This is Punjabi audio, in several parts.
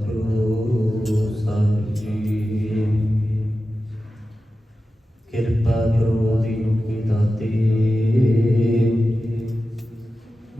ਸਤਿਗੁਰੂ ਸਾਹਿਬ ਜੀ ਕਿਰਪਾ ਕਰੋ ਦੀਨ ਕੀ ਦਾਤੇ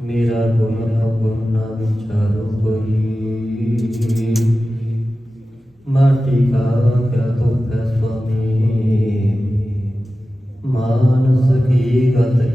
ਮੇਰਾ ਗੁਣ ਅਗੁਣ ਨਾ ਵਿਚਾਰੋ ਕੋਈ। ਮਾਟੀ ਕਾ ਕਿਆ ਧੁੱਪ ਹੈ ਸੁਆਮੀ। ਮਾਨਸ ਕੀ ਗਤ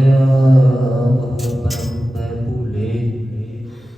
ਮਾਇਆ ਮੋਹ ਪਰਮ ਪੈ ਭੂਲੇ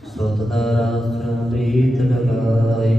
ਸੁਤ ਦਾ ਰਾਸ ਪ੍ਰੀਤ ਲਗਾਈ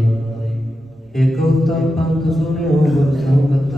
ਇਕ ਉਤਮ ਪੰਥ ਸੁਣਿਓ ਗੁਰ ਸੰਗਤ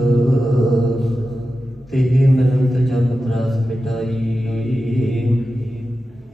ਤੇ ਮਿਲਤ ਜਪ ਤਰਾਸ ਮਿਟਾਈ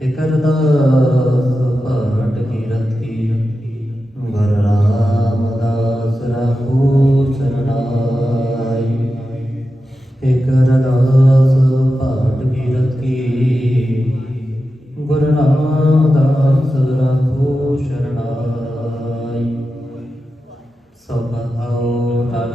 ਇਕ ਅਰਦਾਸ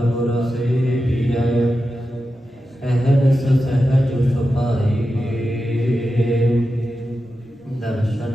ਗੁਰ ਸੇਵੀਐ ਅਹਨਿਸ ਸਹਿਜ ਸੁਭਾਈ ਦਰਸ਼ਨ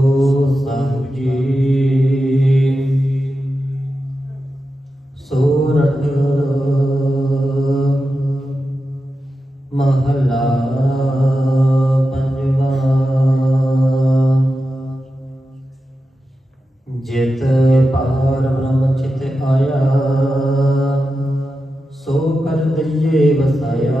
ਵਸਾਇਆ।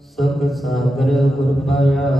ਸੁਖ ਸਾਗਰ ਗੁਰ ਪਾਇਆ।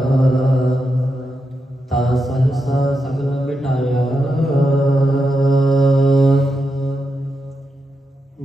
ਤਾ ਸਹਸਾ ਸਗਲ ਮਿਟਾਇਆ।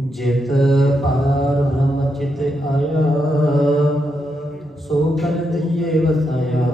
ਜਿਤ ਪਾਰ ਬ੍ਰਹਮ ਚਿਤ ਆਇਆ। ਸੋ ਕਰ ਦਈਏ ਵਸਾਇਆ।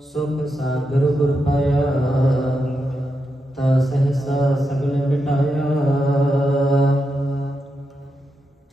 ਸੁਖ ਸਾਗਰ ਗੁਰ ਪਾਇਆ। ਤਾ ਸਹਸਾ ਸਗਲ ਮਿਟਾਇਆ।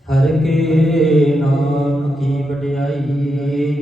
ਹਰ ਕੇ ਨਾਮ ਕੀ ਵਡਿਆਈ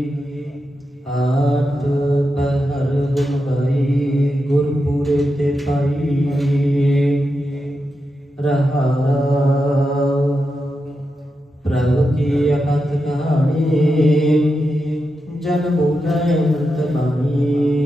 ਆਟ ਪਹਿਰ ਗੁਣ ਗਾਈ ਗੁਰ ਪੂਰੇ ਤੇ ਪਾਈ। ਰਹਾਉ ਪ੍ਰਭ ਕੀ ਅਕਥ ਕਹਾਣੀ, ਜਨ ਬੋਲੇ ਅੰਮ੍ਰਿਤ ਬਾਣੀ।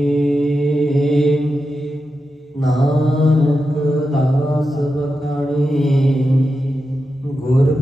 ਨਾਨਕ ਦਾਸ ਬਖਾਣੀ ਗੁਰ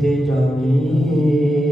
ਤੇ ਜਾਣੀ।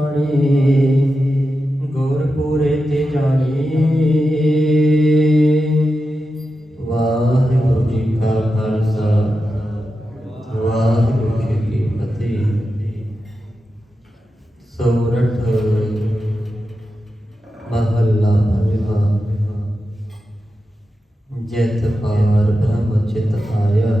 ਜਿਤ ਪਾਰ ਬ੍ਰਹਮ ਚਿਤ ਆਇਆ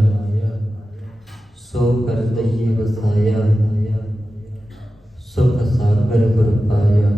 ਸੋ ਕਰ ਵਸਾਇਆ। ਸੁਖ ਸਾਗਰ ਗੁਰ ਪਾਇਆ।